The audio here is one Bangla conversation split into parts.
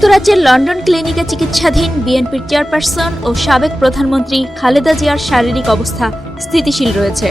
যুক্তরাজ্যের লন্ডন ক্লিনিকে চিকিৎসাধীন বিএনপির চেয়ারপারসন ও সাবেক প্রধানমন্ত্রী খালেদা জিয়ার শারীরিক অবস্থা স্থিতিশীল রয়েছে।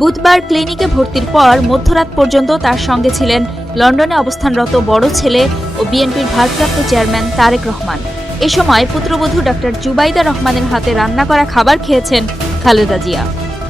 বুধবার ক্লিনিকে ভর্তির পর মধ্যরাত পর্যন্ত তার সঙ্গে ছিলেন লন্ডনে অবস্থানরত বড় ছেলে ও বিএনপির ভারপ্রাপ্ত চেয়ারম্যান তারেক রহমান। এ সময় পুত্রবধূ ডক্টর জুবাইদা রহমানের হাতে রান্না করা খাবার খেয়েছেন খালেদা জিয়া।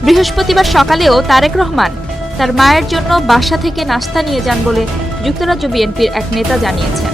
বৃহস্পতিবার সকালেও তারেক রহমান তার মায়ের জন্য বাসা থেকে নাস্তা নিয়ে যান বলে যুক্তরাজ্য বিএনপির এক নেতা জানিয়েছেন।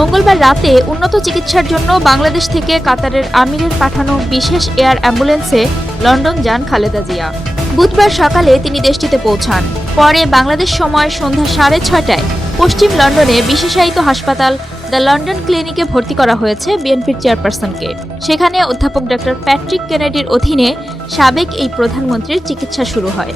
মঙ্গলবার রাতে উন্নত চিকিৎসার জন্য বাংলাদেশ থেকে কাতারের আমিরের পাঠানো বিশেষ এয়ার অ্যাম্বুলেন্সে লন্ডন যান খালেদা জিয়া। বুধবার সকালে তিনি দেশটিতে পৌঁছান। পরে বাংলাদেশ সময় সন্ধ্যা সাড়ে ছয়টায় পশ্চিম লন্ডনে বিশেষায়িত হাসপাতাল দ্য লন্ডন ক্লিনিকে ভর্তি করা হয়েছে বিএনপির চেয়ারপারসনকে। সেখানে অধ্যাপক ডক্টর প্যাট্রিক কেনেডির অধীনে সাবেক এই প্রধানমন্ত্রীর চিকিৎসা শুরু হয়।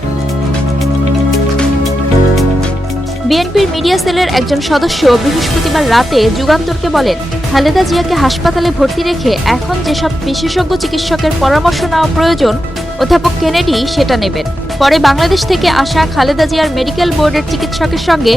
বিএনপির মিডিয়া সেলের একজন সদস্য বৃহস্পতিবার রাতে যুগান্তরকে বলেন, খালেদা জিয়াকে হাসপাতালে ভর্তি রেখে এখন যেসব বিশেষজ্ঞ চিকিৎসকের পরামর্শ নেওয়া প্রয়োজন, অধ্যাপক কেনেডি সেটা নেবেন। পরে বাংলাদেশ থেকে আসা খালেদা জিয়ার মেডিকেল বোর্ডের চিকিৎসকের সঙ্গে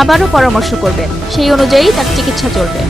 আবারও পরামর্শ করবেন। সেই অনুযায়ী তার চিকিৎসা চলবে।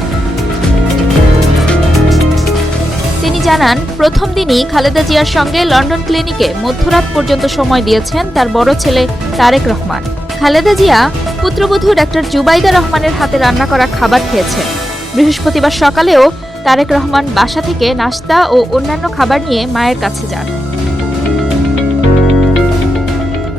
তিনি জানান, প্রথম দিনই খালেদা জিয়ার সঙ্গে লন্ডন ক্লিনিকে মধ্যরাত পর্যন্ত সময় দিয়েছেন তার বড় ছেলে তারেক রহমান। খালেদা জিয়া পুত্রবধূ ডাক্তার জুবাইদা রহমানের হাতে রান্না করা খাবার খেয়েছেন। বৃহস্পতিবার সকালেও তারেক রহমান বাসা থেকে নাস্তা ও অন্যান্য খাবার নিয়ে মায়ের কাছে যান।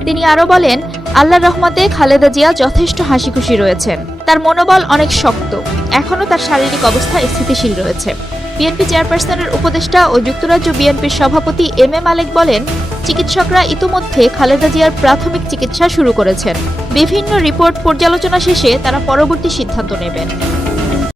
তিনি আরও বলেন, আল্লাহর রহমতে খালেদা জিয়া যথেষ্ট হাসি খুশি রয়েছেন। তার মনোবল অনেক শক্ত। এখনও তার শারীরিক অবস্থা স্থিতিশীল রয়েছে। বিএনপি চেয়ারপারসনের উপদেষ্টা ও যুক্তরাজ্য বিএনপির সভাপতি এম এ মালেক বলেন, চিকিৎসকরা ইতোমধ্যে খালেদা জিয়ার প্রাথমিক চিকিৎসা শুরু করেছেন। বিভিন্ন রিপোর্ট পর্যালোচনা শেষে তারা পরবর্তী সিদ্ধান্ত নেবেন।